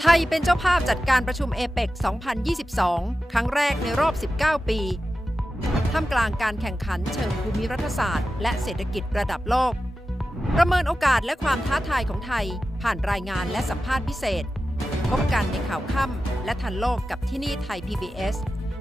ไทยเป็นเจ้าภาพจัดการประชุมเอเปก2022 ครั้งแรกในรอบ 19 ปีท่ามกลางการแข่งขันเชิงภูมิรัฐศาสตร์ และเศรษฐกิจระดับโลก ประเมินโอกาสและความท้าทายของไทย ผ่านรายงานและสัมภาษณ์พิเศษ พบกันในข่าวค่ำและทันโลกกับที่นี่ไทย PBS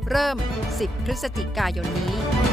เริ่ม 10 พฤศจิกายนนี้